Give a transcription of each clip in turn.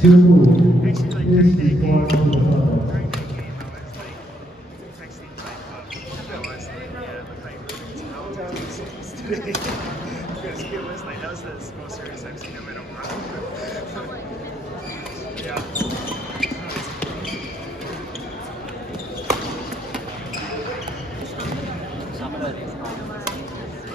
Two,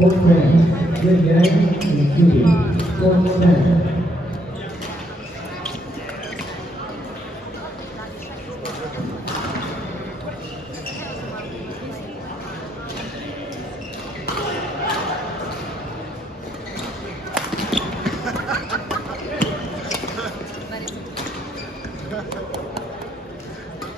cô mẹ bên gái một chữ cô mẹ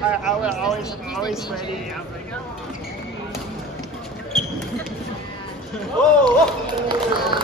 I, I, I always, always ready. I'm like, oh. Whoa! whoa.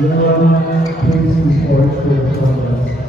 Yellow, please report to the front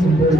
Ashley from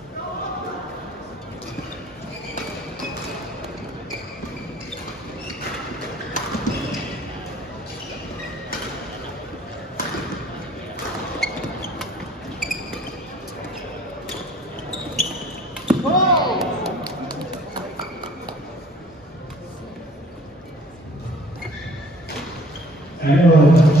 Amén.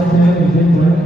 Line ten and then one.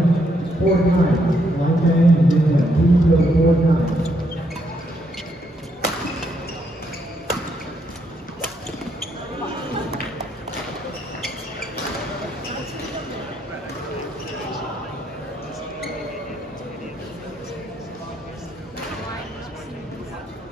Four nine, line ten and then one. Please go four nine.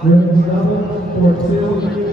Women's double, four two,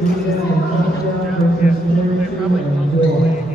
Lisa and comfortable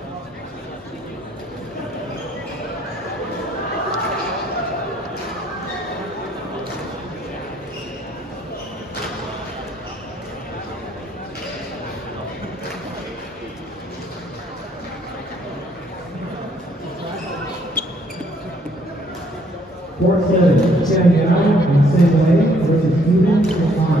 Court seven, Kevin Guy and Sam Lane versus Stephen Stefan.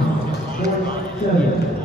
Court seven.